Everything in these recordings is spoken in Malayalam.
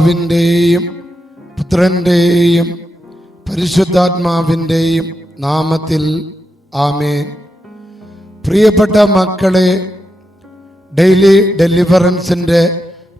പിതാവിന്റെയും പുത്രന്റെയും പരിശുദ്ധാത്മാവിന്റെയും നാമത്തിൽ ആമേ പ്രിയപ്പെട്ട മക്കളെ ഡെയിലി ഡെലിവറൻസിന്റെ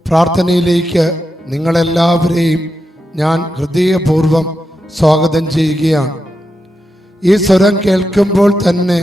പ്രാർത്ഥനയിലേക്ക് നിങ്ങളെല്ലാവരെയും ഞാൻ ഹൃദയപൂർവം സ്വാഗതം ചെയ്യുകയാണ്. ഈ സ്വരം കേൾക്കുമ്പോൾ തന്നെ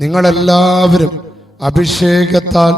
നിങ്ങളെല്ലാവരും അഭിഷേകത്താൽ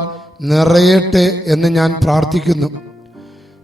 നിറയട്ടെ എന്ന് ഞാൻ പ്രാർത്ഥിക്കുന്നു.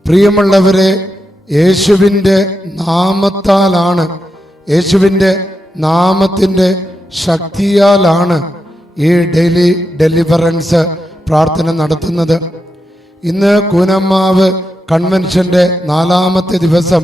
പ്രിയമുള്ളവരെ യേശുവിന്റെ നാമത്താലാണ് യേശുവിന്റെ നാമത്തിന്റെ ശക്തിയാലാണ് ഈ ഡെയിലി ഡെലിവറൻസ് പ്രാർത്ഥന നടത്തുന്നത്. ഇന്ന് കൂനമ്മാവ് കൺവെൻഷന്റെ നാലാമത്തെ ദിവസം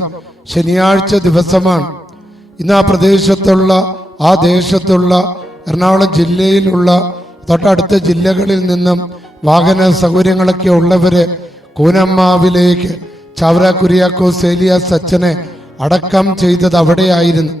ശനിയാഴ്ച ദിവസമാണ്. ഇന്ന് ആ പ്രദേശത്തുള്ള ആ ദേശത്തുള്ള എറണാകുളം ജില്ലയിലുള്ള തൊട്ടടുത്ത ജില്ലകളിൽ നിന്നും വാഹന സൗകര്യങ്ങളൊക്കെ ഉള്ളവര് കൂനമ്മാവിലേക്ക് ചവറ കുര്യാക്കോസ് സേലിയ സച്ചനെ അടക്കം ചെയ്തത് അവിടെയായിരുന്നു.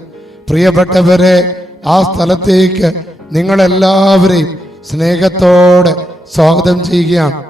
പ്രിയപ്പെട്ടവരെ ആ സ്ഥലത്തേക്ക് നിങ്ങളെല്ലാവരെയും സ്നേഹത്തോടെ സ്വാഗതം ചെയ്യുകയാണ്.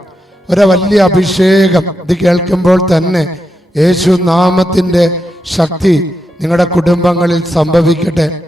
ഒരു വലിയ അഭിഷേകം. ഇത് കേൾക്കുമ്പോൾ തന്നെ യേശു നാമത്തിന്റെ ശക്തി നിങ്ങളുടെ കുടുംബങ്ങളിൽ സംഭവിക്കട്ടെ.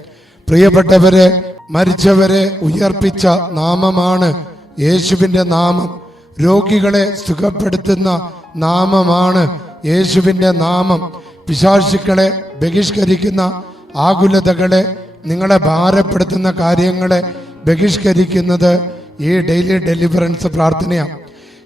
പ്രിയപ്പെട്ടവരെ മരിച്ചവരെ ഉയർപ്പിച്ച നാമമാണ് യേശുവിന്റെ നാമം. രോഗികളെ സുഖപ്പെടുത്തുന്ന നാമമാണ് യേശുവിന്റെ നാമം. പിശാശുക്കളെ ബഹിഷ്കരിക്കുന്ന ആകുലതകളെ നിങ്ങളെ ഭാരപ്പെടുത്തുന്ന കാര്യങ്ങളെ ബഹിഷ്കരിക്കുന്നത് ഈ ഡെയിലി ഡെലിവറൻസ് പ്രാർത്ഥനയാണ്.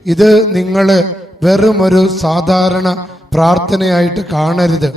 ഇത് നിങ്ങൾ വെറും ഒരു സാധാരണ പ്രാർത്ഥനയായിട്ട് കാണരുത്.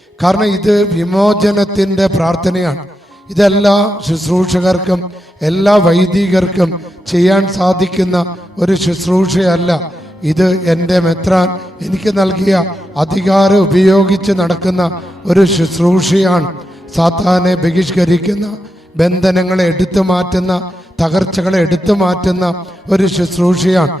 കാരണം ഇത് വിമോചനത്തിന്റെ പ്രാർത്ഥനയാണ്. ഇതെല്ലാ ശുശ്രൂഷകർക്കും എല്ലാ വൈദികർക്കും ചെയ്യാൻ സാധിക്കുന്ന ഒരു ശുശ്രൂഷയല്ല. ഇത് എന്റെ മെത്രാൻ എനിക്ക് നൽകിയ അധികാരം ഉപയോഗിച്ച് നടക്കുന്ന ഒരു ശുശ്രൂഷയാണ്. സാത്താനെ ബഹിഷ്കരിക്കുന്ന ബന്ധനങ്ങളെ എടുത്തു മാറ്റുന്ന തകർച്ചകളെ എടുത്തു മാറ്റുന്ന ഒരു ശുശ്രൂഷയാണ്.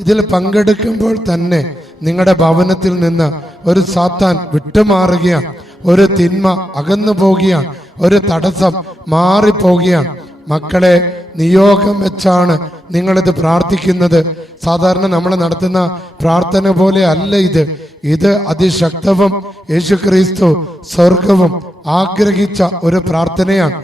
ഇതിൽ പങ്കെടുക്കുമ്പോൾ തന്നെ നിങ്ങളുടെ ഭവനത്തിൽ നിന്ന് ഒരു സാത്താൻ വിട്ടുമാറുകയാണ്. ഒരു തിന്മ അകന്നു പോകുകയാണ്. ഒരു തടസ്സം മാറിപ്പോകുകയാണ്. മക്കളെ നിയോഗം വെച്ചാണ് നിങ്ങളിത് പ്രാർത്ഥിക്കുന്നത്. സാധാരണ നമ്മൾ നടത്തുന്ന പ്രാർത്ഥന പോലെ അല്ല ഇത്. ഇത് അതിശക്തവും യേശുക്രിസ്തു സ്വർഗവും ആഗ്രഹിച്ച ഒരു പ്രാർത്ഥനയാണ്.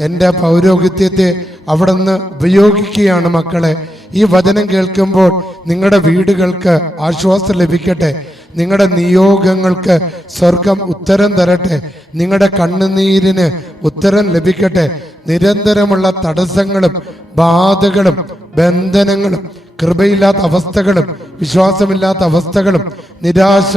എന്റെ പൗരോഹിത്യത്തെ അവിടെ നിന്ന് ഉപയോഗിക്കുകയാണ് മക്കളെ. ഈ വചനം കേൾക്കുമ്പോൾ നിങ്ങളുടെ വീടുകൾക്ക് ആശ്വാസം ലഭിക്കട്ടെ. നിങ്ങളുടെ നിയോഗങ്ങൾക്ക് സ്വർഗം ഉത്തരം തരട്ടെ. നിങ്ങളുടെ കണ്ണുനീരിന് ഉത്തരം ലഭിക്കട്ടെ. നിരന്തരമുള്ള തടസ്സങ്ങളും ബാധകളും ബന്ധനങ്ങളും കൃപയില്ലാത്ത അവസ്ഥകളും വിശ്വാസമില്ലാത്ത അവസ്ഥകളും നിരാശ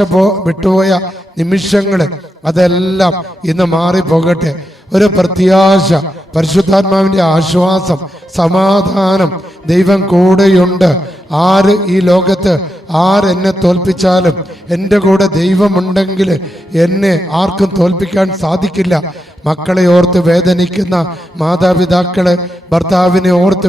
പോ വിട്ടുപോയ നിമിഷങ്ങൾ അതെല്ലാം ഇന്ന് മാറിപ്പോകട്ടെ. ഒരു പ്രത്യാശ പരിശുദ്ധാത്മാവിന്റെ ആശ്വാസം സമാധാനം ദൈവം കൂടെയുണ്ട്. ആര് ഈ ലോകത്ത് ആരെന്നെ തോൽപ്പിച്ചാലും എന്റെ കൂടെ ദൈവമുണ്ടെങ്കിൽ എന്നെ ആർക്കും തോൽപ്പിക്കാൻ സാധിക്കില്ല. മക്കളെ ഓർത്ത് വേദനിക്കുന്ന മാതാപിതാക്കളെ ഭർത്താവിനെ ഓർത്ത്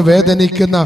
വേദനിക്കുന്ന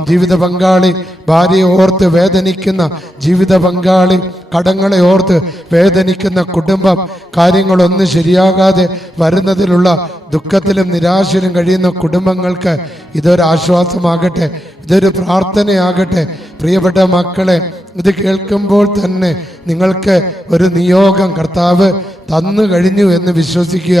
ജീവിത പങ്കാളി ഭാര്യയെ ഓർത്ത് വേദനിക്കുന്ന ജീവിത പങ്കാളി കടങ്ങളെ ഓർത്ത് വേദനിക്കുന്ന കുടുംബം കാര്യങ്ങളൊന്നും ശരിയാകാതെ വരുന്നതിലുള്ള ദുഃഖത്തിലും നിരാശയിലും കഴിയുന്ന കുടുംബങ്ങൾക്ക് ഇതൊരാശ്വാസമാകട്ടെ ഇതൊരു പ്രാർത്ഥനയാകട്ടെ. പ്രിയപ്പെട്ട മക്കളെ ഇത് കേൾക്കുമ്പോൾ തന്നെ നിങ്ങൾക്ക് ഒരു നിയോഗം കർത്താവ് തന്നു കഴിഞ്ഞു എന്ന് വിശ്വസിക്കുക.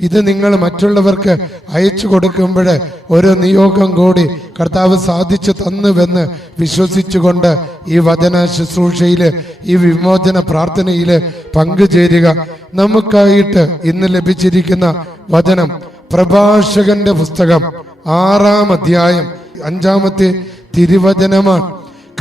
ഇത് നിങ്ങൾ മറ്റുള്ളവർക്ക് അയച്ചു കൊടുക്കുമ്പോൾ ഒരു നിയോഗം കൂടി കർത്താവ് സാധിച്ചു തന്നുവെന്ന് വിശ്വസിച്ചുകൊണ്ട് ഈ വചന ശുശ്രൂഷയിൽ ഈ വിമോചന പ്രാർത്ഥനയിൽ പങ്കുചേരുക. നമുക്കായിട്ട് ഇന്ന് ലഭിച്ചിരിക്കുന്ന വചനം പ്രഭാഷകന്റെ പുസ്തകം ആറാം അധ്യായം അഞ്ചാമത്തെ തിരുവചനമാണ്.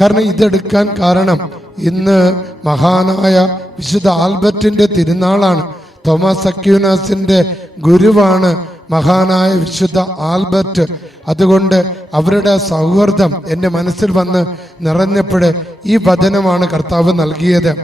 കാരണം ഇതെടുക്കാൻ കാരണം ഇന്ന് മഹാനായ വിശുദ്ധ ആൽബർട്ടിന്റെ തിരുനാളാണ്. തോമസ് അക്യൂനാസിന്റെ ഗുരുവാണ് മഹാനായ വിശുദ്ധ ആൽബർട്ട്. അതുകൊണ്ട് അവരുടെ സൗഹൃദം എന്റെ മനസ്സിൽ വന്ന് നിറഞ്ഞപ്പോഴേ ഈ വചനമാണ് കർത്താവ് നൽകിയത്.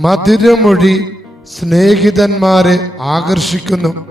മധുരമൊഴി സ്നേഹിതന്മാരെ ആകർഷിക്കുന്നു.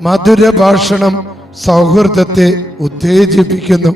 മധുര ഭാഷണം സൗഹൃദത്തെ ഉത്തേജിപ്പിക്കുന്നു.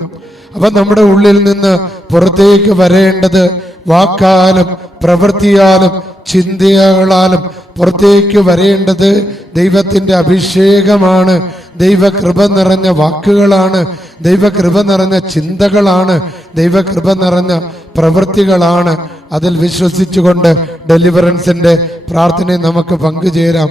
അപ്പൊ നമ്മുടെ ഉള്ളിൽ നിന്ന് പുറത്തേക്ക് വരേണ്ടത് വാക്കാലും പ്രവൃത്തിയാലും ചിന്തകളാലും പുറത്തേക്ക് വരേണ്ടത് ദൈവത്തിന്റെ അഭിഷേകമാണ്. ദൈവകൃപ നിറഞ്ഞ വാക്കുകളാണ്. ദൈവകൃപ നിറഞ്ഞ ചിന്തകളാണ്. ദൈവകൃപ നിറഞ്ഞ പ്രവൃത്തികളാണ്. അതിൽ വിശ്വസിച്ചുകൊണ്ട് ഡെലിവറൻസിന്റെ പ്രാർത്ഥനയെ നമുക്ക് പങ്കുചേരാം.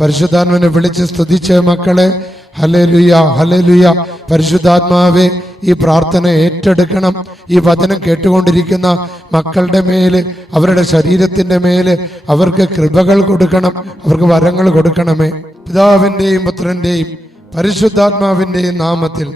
പരിശുദ്ധാത്മനെ വിളിച്ച് സ്തുതിച്ച മക്കളെ. ഹലലുയ ഹലലുയ പരിശുദ്ധാത്മാവെ ഈ പ്രാർത്ഥന ഏറ്റെടുക്കണം. ഈ വചനം കേട്ടുകൊണ്ടിരിക്കുന്ന മക്കളുടെ മേൽ അവരുടെ ശരീരത്തിന്റെ മേൽ അവർക്ക് കൃപകൾ കൊടുക്കണം. അവർക്ക് വരങ്ങൾ കൊടുക്കണമേ. പിതാവിന്റെയും പുത്രന്റെയും പരിശുദ്ധാത്മാവിന്റെയും നാമത്തിൽ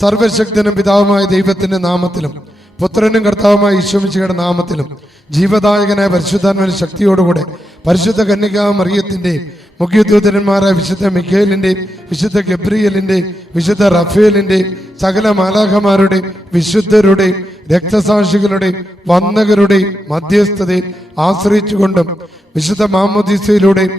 സർവശക്തനും പിതാവുമായ ദൈവത്തിന്റെ നാമത്തിലും പുത്രനും കർത്താവുമായ ഈശ്വമിച്ചയുടെ നാമത്തിലും ജീവദായകനായ പരിശുദ്ധാത്മാവിന്റെ ശക്തിയോടുകൂടെ പരിശുദ്ധ കന്യകാ മറിയത്തിന്റെയും മുഖ്യദൂതന്മാരായ വിശുദ്ധ മിഖേലിന്റെയും വിശുദ്ധ ഗബ്രിയലിന്റെയും വിശുദ്ധ റഫേലിന്റെയും സകല മാലാഖമാരുടെയും വിശുദ്ധരുടെയും രക്തസാക്ഷികളുടെയും വന്ദകരുടെയും മധ്യസ്ഥതയിൽ ആശ്രയിച്ചുകൊണ്ടും വിശുദ്ധ മാമോദീസയിലൂടെയും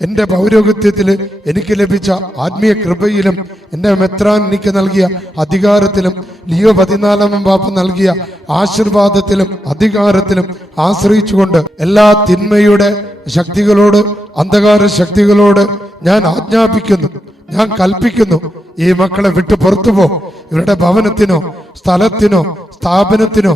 എന്റെ പൗരോഗത്യത്തിൽ എനിക്ക് ലഭിച്ച ആത്മീയ കൃപയിലും എന്റെ മെത്രാൻ എനിക്ക് നൽകിയ അധികാരത്തിലും ലിയോ പതിനാലാമൻ പാപ്പ നൽകിയ ആശീർവാദത്തിലും അധികാരത്തിലും ആശ്രയിച്ചുകൊണ്ട് എല്ലാ തിന്മയുടെ ശക്തികളോട് അന്ധകാര ശക്തികളോട് ഞാൻ ആജ്ഞാപിക്കുന്നു ഞാൻ കൽപ്പിക്കുന്നു ഈ മക്കളെ വിട്ടു പുറത്തു പോ ഇവരുടെ ഭവനത്തിനോ സ്ഥലത്തിനോ സ്ഥാപനത്തിനോ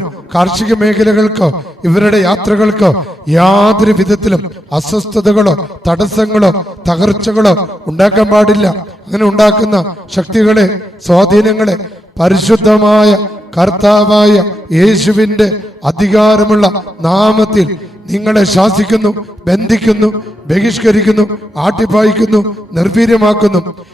കാർഷിക മേഖലകൾക്കോ ഇവരുടെ യാത്രകൾക്കോ യാതൊരു വിധത്തിലും അസ്വസ്ഥതകളോ തടസ്സങ്ങളോ തകർച്ചകളോ ഉണ്ടാക്കാൻ പാടില്ല. അങ്ങനെ ഉണ്ടാക്കുന്ന ശക്തികളെ സ്വാധീനങ്ങളെ പരിശുദ്ധമായ കർത്താവായ യേശുവിന്റെ അധികാരമുള്ള നാമത്തിൽ നിങ്ങളെ ശാസിക്കുന്നു ബന്ധിക്കുന്നു ബഹിഷ്കരിക്കുന്നു ആട്ടിപ്പായിക്കുന്നു നിർവീര്യമാക്കുന്നു.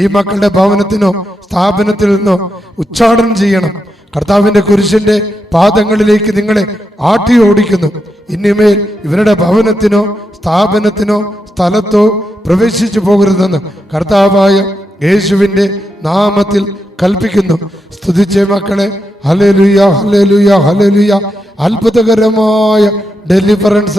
ഈ മക്കളുടെ ഭവനത്തിനോ സ്ഥാപനത്തിൽ നിന്നോ ഉച്ചാടനം ചെയ്യണം. കർത്താവിന്റെ കുരിശിന്റെ പാദങ്ങളിലേക്ക് നിങ്ങളെ ആട്ടി ഓടിക്കുന്നു. ഇനിമേൽ ഇവരുടെ ഭവനത്തിനോ സ്ഥാപനത്തിനോ സ്ഥലത്തോ പ്രവേശിച്ചു പോകരുതെന്ന് കർത്താവായ യേശുവിന്റെ നാമത്തിൽ കൽപ്പിക്കുന്നു. സ്തുതിച്ച മക്കളെ. ഹലേലുയ ഹലേലുയ ഹലേലുയ അത്ഭുതകരമായ ഡെലിവറൻസ്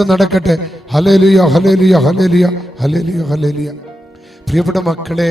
നടക്കട്ടെ. Hallelujah hallelujah hallelujah hallelujah hallelujah പ്രിയപ്പെട്ട മക്കളെ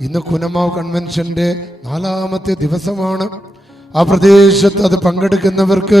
ഇന്ന് കുനമാവ് കൺവെൻഷന്റെ നാലാമത്തെ ദിവസമാണ്. ആ പ്രദേശത്ത് അത് പങ്കെടുക്കുന്നവർക്ക്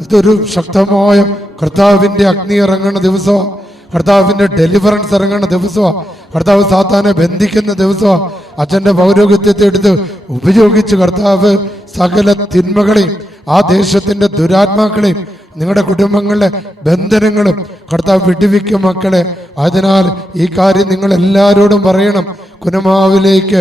ഇതൊരു ശക്തമായ കർത്താവിന്റെ അഗ്നി ഇറങ്ങുന്ന ദിവസമാണ് കർത്താവിന്റെ ഡെലിവറൻസ് ഇറങ്ങുന്ന ദിവസമാണ് കർത്താവ് സാത്താനെ ബന്ധിക്കുന്ന ദിവസമാണ് അച്ഛന്റെ പൗരോഗത്യത്തെ എടുത്ത് ഉപയോഗിച്ച് കർത്താവ് സകല തിന്മകളെയും ആ ദേശത്തിന്റെ ദുരാത്മാക്കളെയും നിങ്ങളുടെ കുടുംബങ്ങളുടെ ബന്ധനങ്ങളും കർത്താവ് വിടുവിക്കും മക്കളെ. അതിനാൽ ഈ കാര്യം നിങ്ങൾ എല്ലാവരോടും പറയണം. കുനമാവിലേക്ക്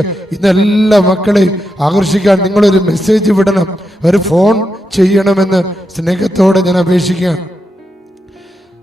ഇന്നെല്ലാ മക്കളെയും ആകർഷിക്കാൻ നിങ്ങളൊരു മെസ്സേജ് വിടണം. ഒരു ഫോൺ ചെയ്യണമെന്ന് സ്നേഹത്തോടെ ഞാൻ അപേക്ഷിക്കുകയാണ്.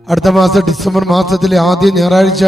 അടുത്ത മാസം ഡിസംബർ മാസത്തിലെ ആദ്യ ഞായറാഴ്ച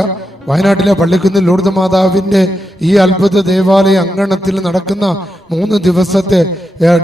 വയനാട്ടിലെ പള്ളിക്കുന്നിൽ ലൂർദ് മാതാവിന്റെ ഈ അത്ഭുത ദേവാലയ അങ്കണത്തിൽ നടക്കുന്ന മൂന്ന് ദിവസത്തെ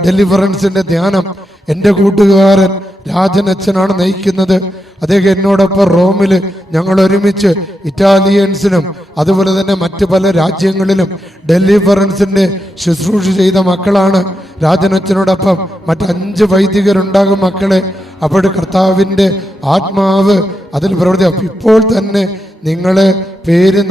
ഡെലിവറൻസിന്റെ ധ്യാനം എന്റെ കൂട്ടുകാരൻ രാജൻ അച്ഛനാണ് നയിക്കുന്നത്. അദ്ദേഹം എന്നോടൊപ്പം റോമിൽ ഞങ്ങൾ ഒരുമിച്ച് ഇറ്റാലിയൻസിനും അതുപോലെ തന്നെ മറ്റു പല രാജ്യങ്ങളിലും ഡെലിവറൻസിന്റെ ശുശ്രൂഷ ചെയ്ത മക്കളാണ്. രാജനച്ഛനോടൊപ്പം മറ്റഞ്ച് വൈദികരുണ്ടാകും മക്കളെ. അപ്പോൾ കർത്താവിന്റെ ആത്മാവ് അതിൽ പ്രവർത്തി ഇപ്പോൾ തന്നെ നിങ്ങളെ പേര്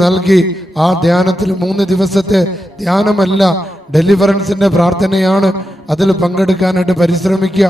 നൽകി ആ ധ്യാനത്തിൽ മൂന്ന് ദിവസത്തെ ധ്യാനമല്ല ഡെലിവറൻസിന്റെ പ്രാർത്ഥനയാണ്. അതിൽ പങ്കെടുക്കാനായിട്ട് പരിശ്രമിക്കുക.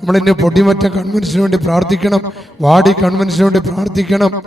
നമ്മൾ ഇനി പൊടിമറ്റ കൺവെൻഷന് വേണ്ടി പ്രാർത്ഥിക്കണം. വാടി കൺവെൻഷന് വേണ്ടി പ്രാർത്ഥിക്കണം.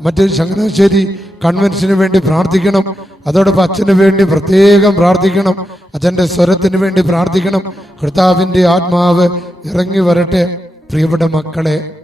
മറ്റ് ചങ്ങനാശ്ശേരി കൺവെൻഷന് വേണ്ടി പ്രാർത്ഥിക്കണം. അതോടൊപ്പം അച്ഛന് വേണ്ടി പ്രത്യേകം പ്രാർത്ഥിക്കണം. അച്ഛന്റെ സ്വരത്തിന് വേണ്ടി പ്രാർത്ഥിക്കണം. കർത്താവിന്റെ ആത്മാവ് ഇറങ്ങി വരട്ടെ. പ്രിയപ്പെട്ട മക്കളെ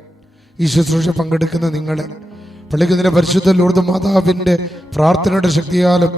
ഈ ശുശ്രൂഷ പങ്കെടുക്കുന്ന നിങ്ങളെ. പള്ളിക്കുന്നതിന്റെ പരിശുദ്ധ ലൂർദ് മാതാവിന്റെ പ്രാർത്ഥനയുടെ ശക്തിയാലും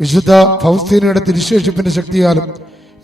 വിശുദ്ധ ഫൗസ്തീനയുടെ തിരുശേഷിപ്പിന്റെ ശക്തിയാലും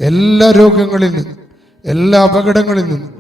എല്ലാ രോഗങ്ങളിൽ നിന്നും എല്ലാ അപകടങ്ങളിൽ നിന്നും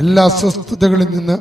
എല്ലാ അസ്വസ്ഥതകളിൽ നിന്ന്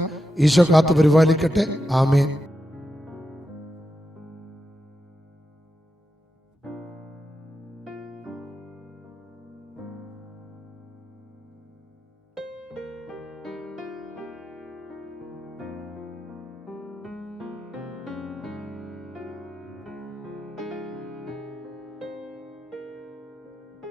ഈശോ കാത്തു പരിപാലിക്കട്ടെ ആമേൻ.